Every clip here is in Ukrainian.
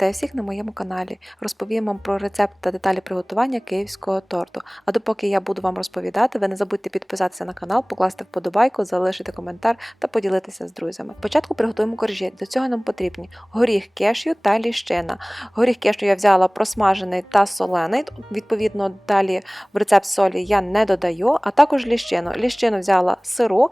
Вітаю всіх на моєму каналі. Розповім вам про рецепт та деталі приготування київського торту. А допоки я буду вам розповідати, ви не забудьте підписатися на канал, покласти вподобайку, залишити коментар та поділитися з друзями. Спочатку приготуємо коржі. До цього нам потрібні горіх кешю та ліщина. Горіх кешю я взяла просмажений та солений. Відповідно, далі в рецепт солі я не додаю, а також ліщину. Ліщину взяла сиру,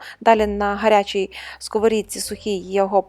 далі на гарячій сковорідці сухій його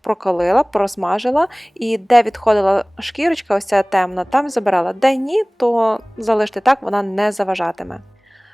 прокалила, просмажила, і де відходила шкірочка, ось ця темна, там забирала. Де ні, то залиште так, вона не заважатиме.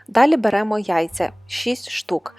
Далі беремо яйця 6 штук.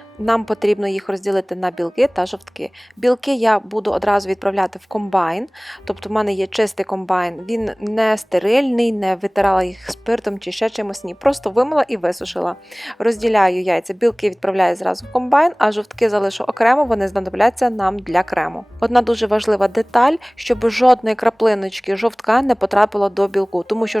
Нам потрібно їх розділити на білки та жовтки. Білки я буду одразу відправляти в комбайн, тобто в мене є чистий комбайн, він не стерильний, не витирала їх спиртом чи ще чимось. Ні, просто вимила і висушила. Розділяю яйця, білки відправляю зразу в комбайн, а жовтки залишу окремо, вони знадобляться нам для крему. Одна дуже важлива деталь, щоб жодної краплиночки жовтка не потрапило до білку, тому що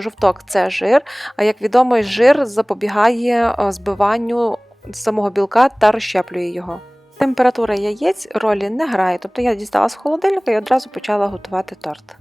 жовток це жир, а як відомо, жир запобігає е, збиванню самого білка та розщеплює його. Температура яєць ролі не грає, тобто я дістала з холодильника і одразу почала готувати торт.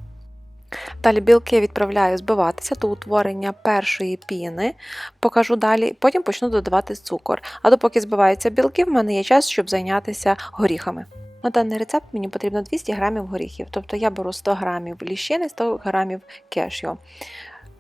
Далі білки відправляю збиватися до утворення першої піни, покажу далі, потім почну додавати цукор. А допоки збиваються білки, в мене є час, щоб зайнятися горіхами. На даний рецепт мені потрібно 200 грамів горіхів, тобто я беру 100 грамів ліщини, 100 грамів кешю,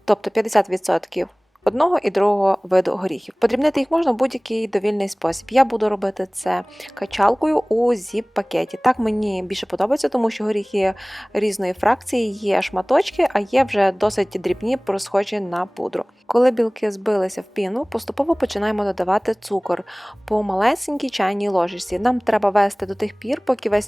тобто 50% одного і другого виду горіхів. Подрібнити їх можна в будь-який довільний спосіб. Я буду робити це качалкою у зіп-пакеті. Так мені більше подобається, тому що горіхи різної фракції є шматочки, а є вже досить дрібні, просхожі на пудру. Коли білки збилися в піну, поступово починаємо додавати цукор по малесенькій чайній ложечці. Нам треба вести до тих пір, поки весь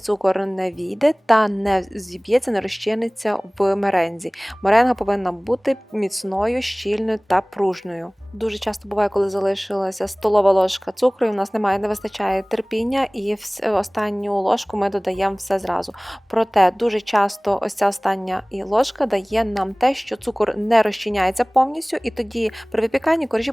цукор не війде та не зіб'ється, не розчиниться в мерензі. Меренга повинна бути міцною, щільною та пружною порожньою. Дуже часто буває, коли залишилася столова ложка цукру, і в нас немає, не вистачає терпіння, і останню ложку ми додаємо все зразу. Проте дуже часто ось ця остання і ложка дає нам те, що цукор не розчиняється повністю, і тоді при випіканні коржі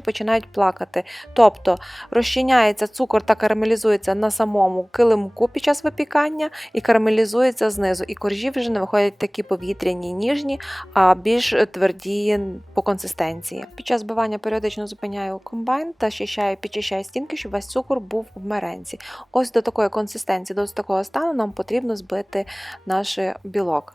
починають плакати. Тобто розчиняється цукор та карамелізується на самому килимку під час випікання і карамелізується знизу. І коржі вже не виходять такі повітряні, ніжні, а більш тверді по консистенції. Під час збивання періодично зупиняю комбайн та щищаю, підчищаю стінки, щоб весь цукор був в меренці. Ось до такої консистенції, до такого стану нам потрібно збити наш білок,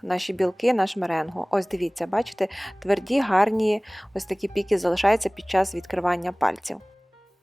наші білки, наш меренгу. Ось дивіться, бачите, тверді, гарні ось такі піки залишаються під час відкривання пальців.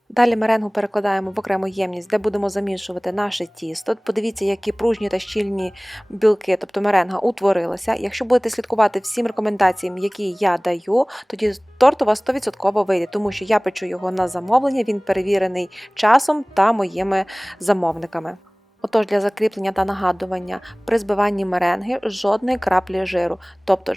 Далі меренгу перекладаємо в окрему ємність, де будемо замішувати наше тісто. Подивіться, які пружні та щільні білки, тобто меренга, утворилася. Якщо будете слідкувати всім рекомендаціям, які я даю, тоді торт у вас 100% вийде, тому що я печу його на замовлення, він перевірений часом та моїми замовниками. Отож, для закріплення та нагадування при збиванні меренги жодної краплі жиру, тобто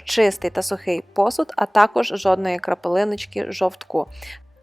чистий та сухий посуд, а також жодної крапелиночки жовтку.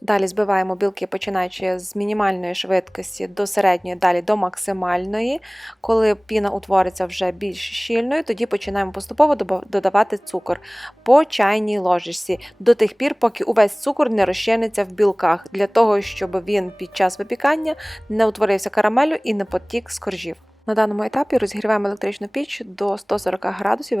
Далі збиваємо білки, починаючи з мінімальної швидкості до середньої, далі до максимальної. Коли піна утвориться вже більш щільною, тоді починаємо поступово додавати цукор по чайній ложечці до тих пір, поки увесь цукор не розчиниться в білках, для того, щоб він під час випікання не утворився карамелю і не потік з коржів. На даному етапі розігріваємо електричну піч до 140 градусів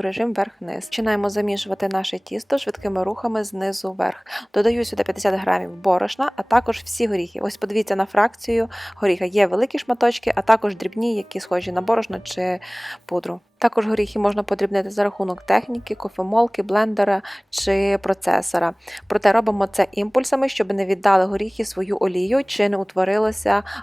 режим верх-низ. Починаємо замішувати наше тісто швидкими рухами знизу вверх. Додаю сюди 50 грамів борошна, а також всі горіхи. Ось подивіться на фракцію горіха. Є великі шматочки, а також дрібні, які схожі на борошно чи пудру. Також горіхи можна подрібнити за рахунок техніки, кофемолки, блендера чи процесора. Проте робимо це імпульсами, щоб не віддали горіхи свою олію чи не утворилося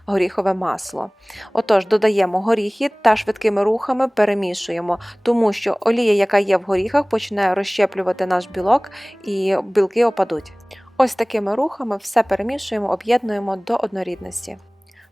горіхове масло. Отож, додаємо горіхи та швидкими рухами перемішуємо, тому що олія, яка є в горіхах, почне розщеплювати наш білок і білки опадуть. Ось такими рухами все перемішуємо, об'єднуємо до однорідності.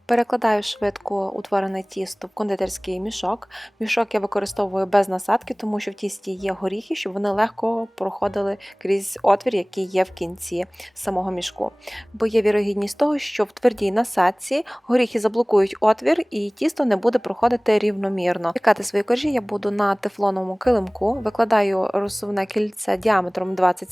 Перекладаю швидко утворене тісто в кондитерський мішок. Мішок я використовую без насадки, тому що в тісті є горіхи, щоб вони легко проходили крізь отвір, який є в кінці самого мішку. Бо є вірогідність того, що в твердій насадці горіхи заблокують отвір і тісто не буде проходити рівномірно. Пікати свої коржі я буду на тефлоновому килимку, викладаю розсувне кільце діаметром 20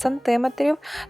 см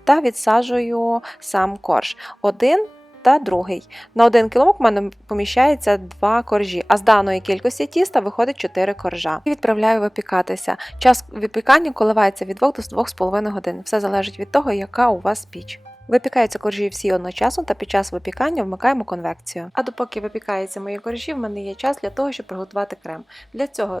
та відсаджую сам корж. Один та другий. На один кілок в мене поміщається 2 коржі, а з даної кількості тіста виходить 4 коржа. І відправляю випікатися. Час випікання коливається від 2 до 2,5 годин. Все залежить від того, яка у вас піч. Випікаються коржі всі одночасно та під час випікання вмикаємо конвекцію. А допоки випікаються мої коржі, в мене є час для того, щоб приготувати крем. Для цього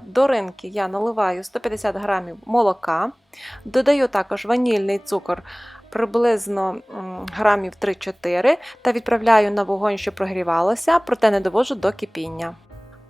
до ринки я наливаю 150 грамів молока, додаю також ванільний цукор приблизно грамів 3-4 та відправляю на вогонь, що прогрівалося, проте не довожу до кипіння.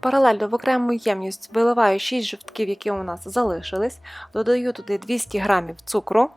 Паралельно в окрему ємність виливаю 6 жовтків, які у нас залишились, додаю туди 200 грамів цукру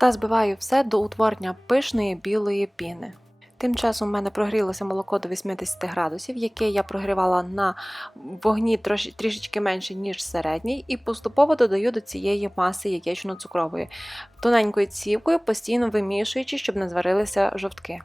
та збиваю все до утворення пишної білої піни. Тим часом в мене прогрілося молоко до 80 градусів, яке я прогрівала на вогні трішечки менше, ніж середній, і поступово додаю до цієї маси яєчно-цукрової, тоненькою цівкою, постійно вимішуючи, щоб не зварилися жовтки.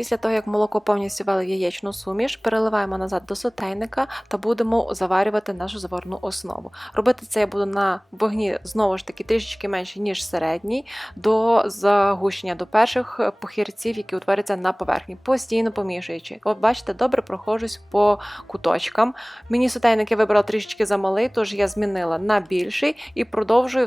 Після того, як молоко повністю ввели в яєчну суміш, переливаємо назад до сотейника та будемо заварювати нашу заварну основу. Робити це я буду на вогні знову ж таки трішечки менше, ніж середній, до загущення, до перших похірців, які утворяться на поверхні, постійно помішуючи. От бачите, добре проходжусь по куточкам. Мені сотейник я вибрала трішечки замалий, тож я змінила на більший і продовжую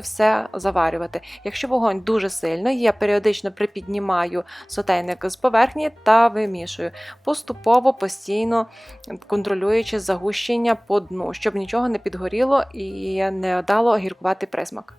все заварювати. Якщо вогонь дуже сильний, я періодично припіднімаю сотейник з поверхні та вимішую, поступово, постійно контролюючи загущення по дну, щоб нічого не підгоріло і не дало гіркувати присмак.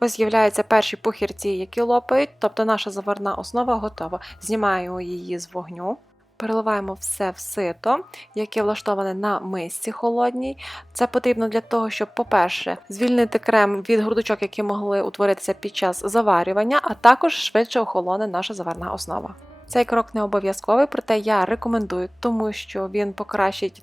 Ось з'являються перші похірці, які лопають, тобто наша заварна основа готова. Знімаємо її з вогню. Переливаємо все в сито, яке влаштоване на мисці холодній. Це потрібно для того, щоб, по-перше, звільнити крем від грудочок, які могли утворитися під час заварювання, а також швидше охолоне наша заварна основа. Цей крок не обов'язковий, проте я рекомендую, тому що він покращить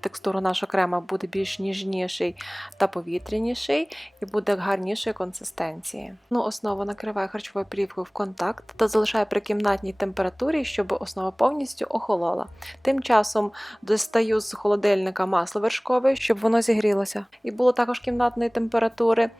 текстуру нашого крема, буде більш ніжніший та повітряніший і буде гарнішої консистенції. Ну, основу накриваю харчовою плівкою в контакт та залишаю при кімнатній температурі, щоб основа повністю охолола. Тим часом достаю з холодильника масло вершкове, щоб воно зігрілося. І було також кімнатної температури.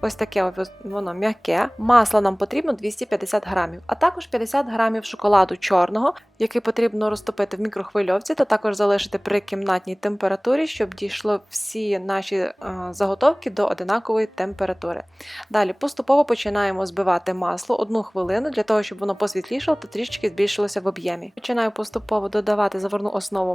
Ось таке воно м'яке. Масла нам потрібно 250 грамів, а також 50 грамів шоколаду чорного, який потрібно розтопити в мікрохвильовці, та також залишити при кімнатній температурі, щоб дійшло всі наші е, заготовки до одинакової температури. Далі поступово починаємо збивати масло одну хвилину для того, щоб воно посвітлішало та трішки збільшилося в об'ємі. Починаю поступово додавати заварну основу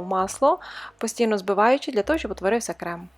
масло, постійно збиваючи для того, щоб утворився крем.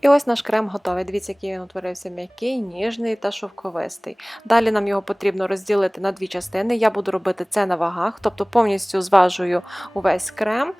І ось наш крем готовий. Дивіться, який він утворився м'який, ніжний та шовковистий. Далі нам його потрібно розділити на дві частини. Я буду робити це на вагах, тобто повністю зважую увесь крем.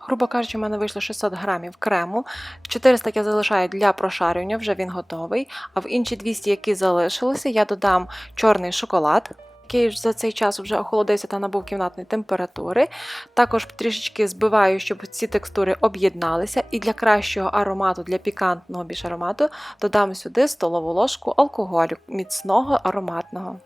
Грубо кажучи, в мене вийшло 600 грамів крему. 400 я залишаю для прошарювання, вже він готовий. А в інші 200, які залишилися, я додам чорний шоколад. Який за цей час вже охолодився та набув кімнатної температури. Також трішечки збиваю, щоб ці текстури об'єдналися. І для кращого аромату, для пікантного більш аромату, додам сюди столову ложку алкоголю міцного ароматного.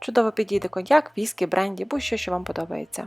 Чудово підійде коньяк, віскі, бренді, будь-що, що вам подобається.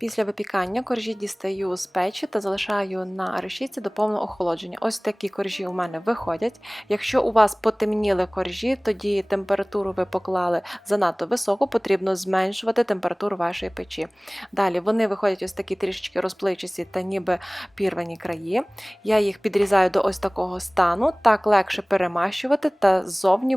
Після випікання коржі дістаю з печі та залишаю на решітці до повного охолодження. Ось такі коржі у мене виходять. Якщо у вас потемніли коржі, тоді температуру ви поклали занадто високо, потрібно зменшувати температуру вашої печі. Далі вони виходять ось такі трішечки розпливчасті та ніби пірвані краї. Я їх підрізаю до ось такого стану, так легше перемащувати, та ззовні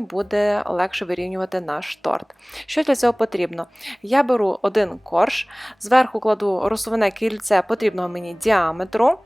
буде легше вирівнювати наш торт. Що для цього потрібно? Я беру один корж, зверху кладу розсувне кільце потрібного мені діаметру.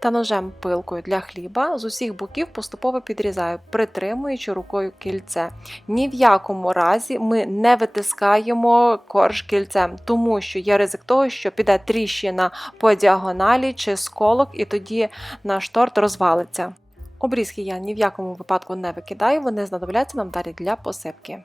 Та ножем пилкою для хліба з усіх боків поступово підрізаю, притримуючи рукою кільце. Ні в якому разі ми не витискаємо корж кільцем, тому що є ризик того, що піде тріщина по діагоналі чи сколок, і тоді наш торт розвалиться. Обрізки я ні в якому випадку не викидаю, вони знадобляться нам далі для посипки.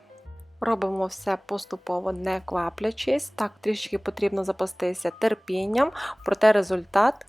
Робимо все поступово, не кваплячись. Так, трішки потрібно запастися терпінням, проте результат.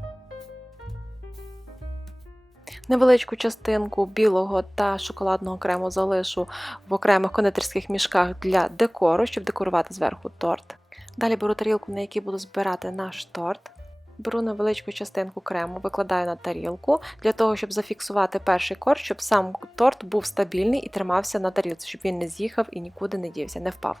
Невеличку частинку білого та шоколадного крему залишу в окремих кондитерських мішках для декору, щоб декорувати зверху торт. Далі беру тарілку, на якій буду збирати наш торт. Беру невеличку частинку крему, викладаю на тарілку для того, щоб зафіксувати перший корж, щоб сам торт був стабільний і тримався на тарілці, щоб він не з'їхав і нікуди не дівся, не впав.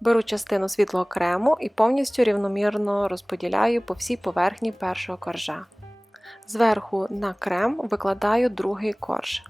Беру частину світлого крему і повністю рівномірно розподіляю по всій поверхні першого коржа. Зверху на крем викладаю другий корж.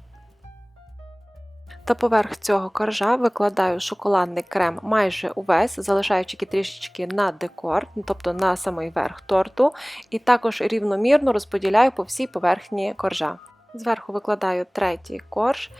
Та поверх цього коржа викладаю шоколадний крем майже увесь, залишаючи трішечки на декор, тобто на самий верх торту, і також рівномірно розподіляю по всій поверхні коржа. Зверху викладаю третій корж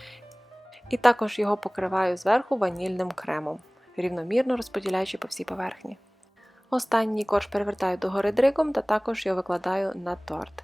і також його покриваю зверху ванільним кремом, рівномірно розподіляючи по всій поверхні. Останній корж перевертаю догори дригом та також його викладаю на торт.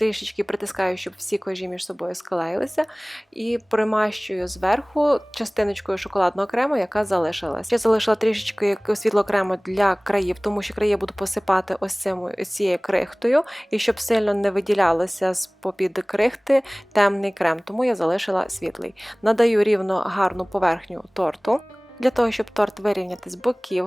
Трішечки притискаю, щоб всі коржі між собою склеїлися, і примащую зверху частиночкою шоколадного крему, яка залишилась. Я залишила трішечки світло крему для країв, тому що краї буду посипати ось цим, цією крихтою, і щоб сильно не виділялося з попід крихти темний крем, тому я залишила світлий. Надаю рівно гарну поверхню торту. Для того, щоб торт вирівняти з боків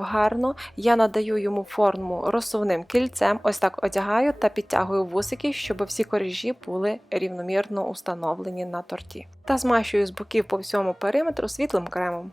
гарно, я надаю йому форму розсувним кільцем, ось так одягаю та підтягую вусики, щоб всі коржі були рівномірно установлені на торті. Та змащую з боків по всьому периметру світлим кремом.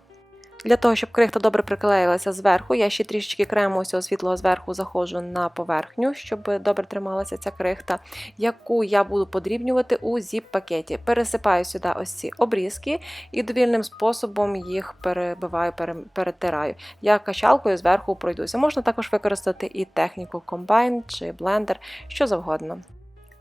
Для того, щоб крихта добре приклеїлася зверху, я ще трішечки крему ось світлого зверху заходжу на поверхню, щоб добре трималася ця крихта, яку я буду подрібнювати у зіп-пакеті. Пересипаю сюди ось ці обрізки і довільним способом їх перебиваю, перетираю. Я качалкою зверху пройдуся. Можна також використати і техніку комбайн чи блендер, що завгодно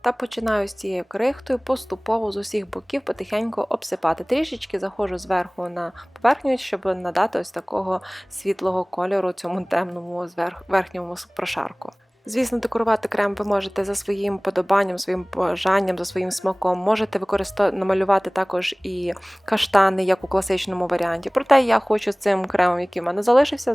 та починаю з цією крихтою поступово з усіх боків потихеньку обсипати. Трішечки заходжу зверху на поверхню, щоб надати ось такого світлого кольору цьому темному верхньому прошарку. Звісно, декорувати крем ви можете за своїм подобанням, своїм бажанням, за своїм смаком. Можете використовувати намалювати також і каштани, як у класичному варіанті. Проте я хочу з цим кремом, який в мене залишився,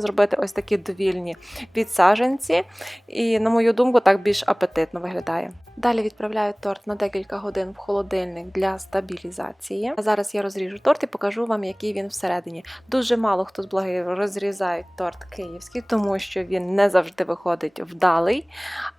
зробити ось такі довільні підсаженці. І, на мою думку, так більш апетитно виглядає. Далі відправляю торт на декілька годин в холодильник для стабілізації. А зараз я розріжу торт і покажу вам, який він всередині. Дуже мало хто з блогерів розрізає торт київський, тому що він не завжди виходить вдалий.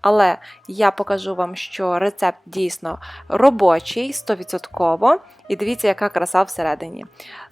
Але я покажу вам, що рецепт дійсно робочий, 100%. І дивіться, яка краса всередині.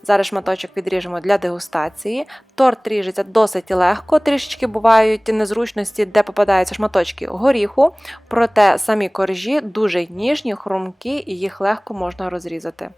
Зараз шматочок відріжемо для дегустації. Торт ріжеться досить легко, трішечки бувають незручності, де попадаються шматочки горіху, проте самі коржі дуже ніжні, хрумкі і їх легко можна розрізати.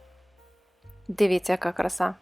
Дивіться, яка краса.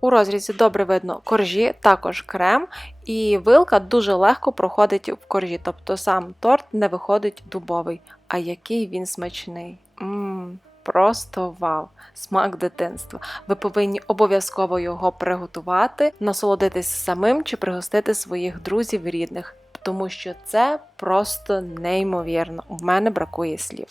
У розрізі добре видно коржі, також крем, і вилка дуже легко проходить в коржі, тобто сам торт не виходить дубовий. А який він смачний. Ммм, Просто вау! Смак дитинства. Ви повинні обов'язково його приготувати, насолодитись самим чи пригостити своїх друзів рідних тому що це просто неймовірно. У мене бракує слів.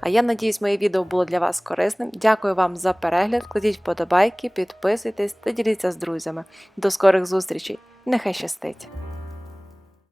А я надіюсь, моє відео було для вас корисним. Дякую вам за перегляд. Кладіть вподобайки, підписуйтесь та діліться з друзями. До скорих зустрічей! Нехай щастить!